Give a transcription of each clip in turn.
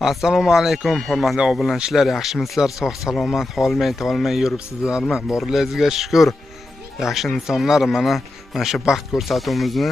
assalomu alaykum hurmatli obunachilar yaxshimisizlar? Sog' salomat holmay tolmay yuribsizlarmi borlaringizga shukur. Yaxshi insonlar mana mana shu baxt ko'rsatuvimizni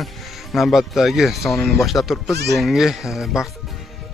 navbatdagi sonini boshlab turibmiz. Bugungi e, baxt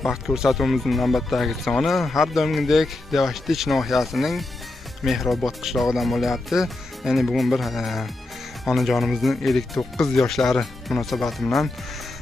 baxt ko'rsatuvimizni navbatdagi soni har doimgidek devashtich nohiyasining mehrobod qishlog'idan bo'lyapti. Ya'ni bugun bir e, onajonimizni ellik to'qqiz yoshlari munosabati bilan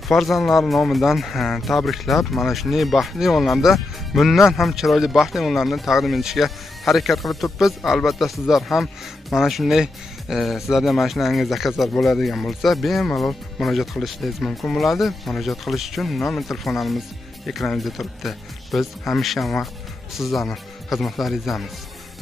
farzandlari nomidan e, tabriklab mana shunday baxtli onlarda bundan ham chiroyli baxtli onlarni taqdim etishga harakat qilib turibmiz. Albatta sizlar ham mana shunday e, sizlarda mana shunaqangi zakazlar bo'ladigan bo'lsa bemalol murojaat qilishingiz mumkin bo'ladi. Murojaat qilish uchun nomer telefonlarimiz ekraningizda turibdi. Biz hamisha vaqt sizlarni xizmatlaringizdamiz.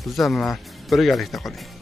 Bizlar bilan birgalikda qoling.